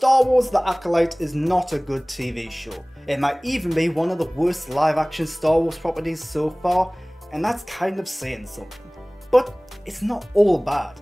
Star Wars The Acolyte is not a good TV show. It might even be one of the worst live action Star Wars properties so far, and that's kind of saying something. But it's not all bad.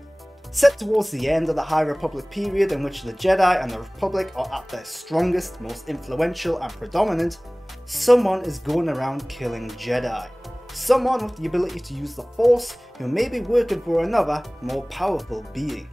Set towards the end of the High Republic period in which the Jedi and the Republic are at their strongest, most influential and predominant, someone is going around killing Jedi. Someone with the ability to use the Force who may be working for another, more powerful being.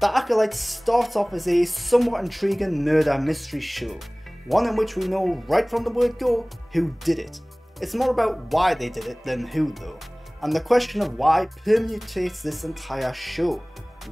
The Acolyte starts off as a somewhat intriguing murder mystery show, one in which we know right from the word go who did it. It's more about why they did it than who though, and the question of why permutates this entire show.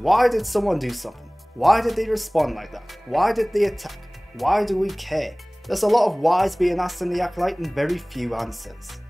Why did someone do something? Why did they respond like that? Why did they attack? Why do we care? There's a lot of whys being asked in the Acolyte and very few answers.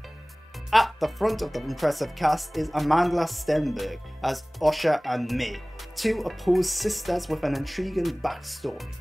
At the front of the impressive cast is Amanda Stenberg as Osha and Mae, two opposed sisters with an intriguing backstory.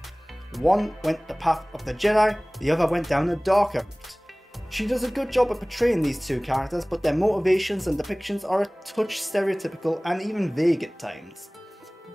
One went the path of the Jedi, the other went down a darker route. She does a good job of portraying these two characters, but their motivations and depictions are a touch stereotypical and even vague at times.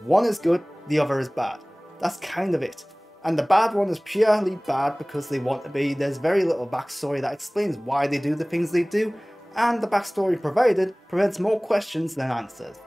One is good, the other is bad. That's kind of it. And the bad one is purely bad because they want to be. There's very little backstory that explains why they do the things they do, and the backstory provided prevents more questions than answers.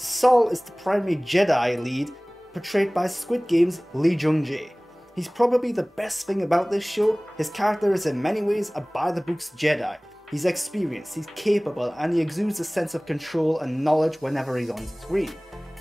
Sol is the primary Jedi lead, portrayed by Squid Game's Lee Jung Jae. He's probably the best thing about this show, his character is in many ways a by-the-books Jedi. He's experienced, he's capable, and he exudes a sense of control and knowledge whenever he's on screen.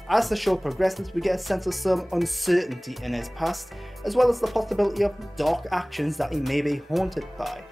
As the show progresses, we get a sense of some uncertainty in his past, as well as the possibility of dark actions that he may be haunted by.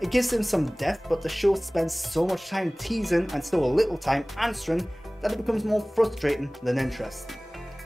It gives him some depth, but the show spends so much time teasing and so little time answering that it becomes more frustrating than interesting.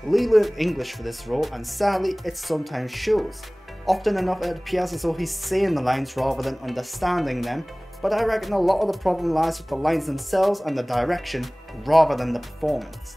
Lee learned English for this role, and sadly, it sometimes shows. Often enough, it appears as though he's saying the lines rather than understanding them, but I reckon a lot of the problem lies with the lines themselves and the direction rather than the performance.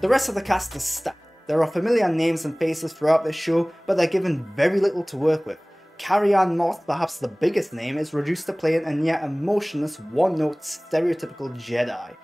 The rest of the cast is stacked. There are familiar names and faces throughout this show, but they're given very little to work with. Carrie-Anne Moss, perhaps the biggest name, is reduced to playing a near emotionless, one-note, stereotypical Jedi.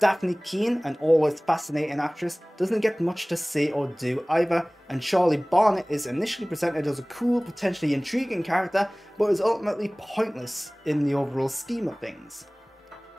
Dafne Keen, an always fascinating actress, doesn't get much to say or do either, and Charlie Barnett is initially presented as a cool, potentially intriguing character, but is ultimately pointless in the overall scheme of things.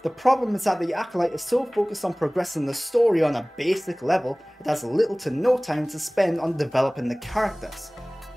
The problem is that the Acolyte is so focused on progressing the story on a basic level, it has little to no time to spend on developing the characters.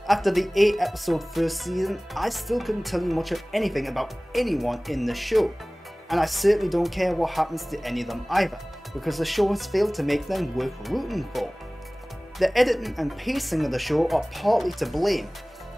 After the 8 episode first season, I still couldn't tell you much of anything about anyone in the show, and I certainly don't care what happens to any of them either, because the show has failed to make them worth rooting for. The editing and pacing of the show are partly to blame.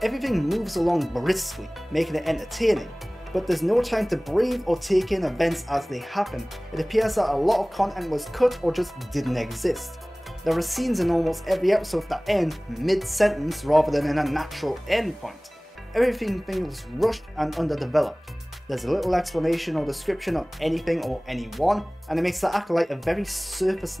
Everything moves along briskly, making it entertaining, but there's no time to breathe or take in events as they happen. It appears that a lot of content was cut or just didn't exist. There are scenes in almost every episode that end mid-sentence rather than in a natural endpoint. Everything feels rushed and underdeveloped. There's a little explanation or description of anything or anyone, and it makes the Acolyte a very surface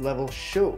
level show.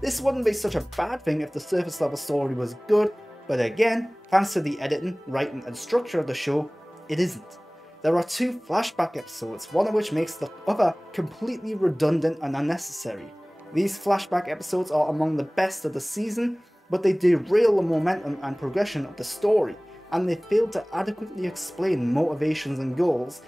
This wouldn't be such a bad thing if the surface level story was good, but again, thanks to the editing, writing and structure of the show, it isn't. There are two flashback episodes, one of which makes the other completely redundant and unnecessary. These flashback episodes are among the best of the season, but they derail the momentum and progression of the story, and they fail to adequately explain motivations and goals,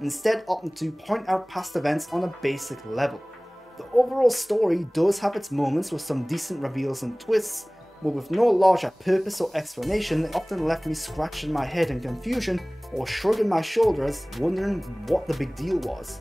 instead opting to point out past events on a basic level. The overall story does have its moments with some decent reveals and twists, but with no larger purpose or explanation it often left me scratching my head in confusion or shrugging my shoulders wondering what the big deal was.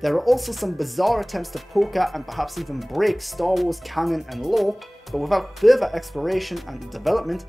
There are also some bizarre attempts to poke at and perhaps even break Star Wars canon and lore, but without further exploration and development,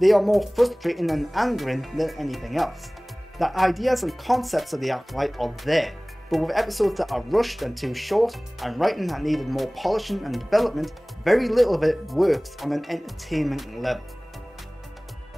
they are more frustrating and angering than anything else. The ideas and concepts of the Acolyte are there, but with episodes that are rushed and too short, and writing that needed more polishing and development, very little of it works on an entertainment level.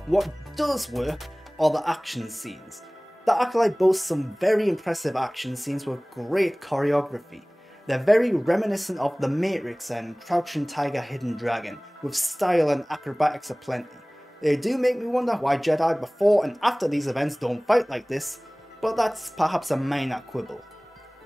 What does work are the action scenes. The Acolyte boasts some very impressive action scenes with great choreography. They're very reminiscent of The Matrix and Crouching Tiger Hidden Dragon, with style and acrobatics aplenty. They do make me wonder why Jedi before and after these events don't fight like this, but that's perhaps a minor quibble.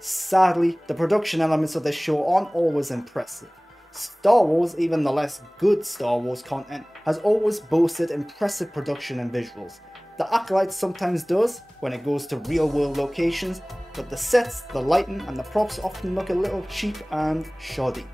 Sadly, the production elements of this show aren't always impressive. Star Wars, even the less good Star Wars content, has always boasted impressive production and visuals. The Acolyte sometimes does, when it goes to real world locations, but the sets, the lighting and the props often look a little cheap and shoddy.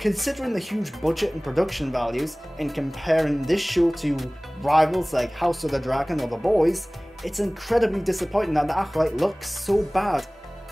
Considering the huge budget and production values, and comparing this show to rivals like House of the Dragon or The Boys, it's incredibly disappointing that The Acolyte looks so bad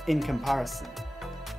in comparison.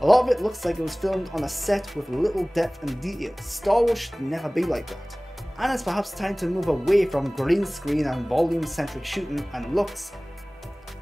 A lot of it looks like it was filmed on a set with little depth and detail. Star Wars should never be like that. And it's perhaps time to move away from green screen and volume centric shooting and looks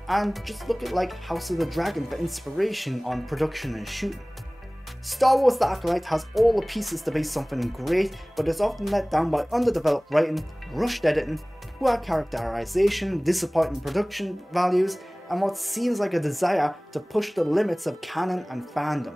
and just look at like House of the Dragon for inspiration on production and shooting. Star Wars The Acolyte has all the pieces to be something great, but is often let down by underdeveloped writing, rushed editing, poor characterization, disappointing production values, and what seems like a desire to push the limits of canon and fandom.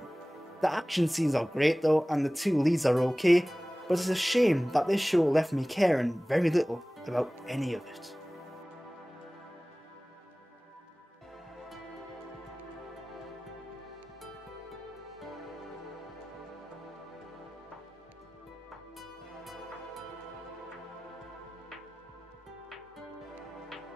The action scenes are great though, and the two leads are okay, but it's a shame that this show left me caring very little about any of it.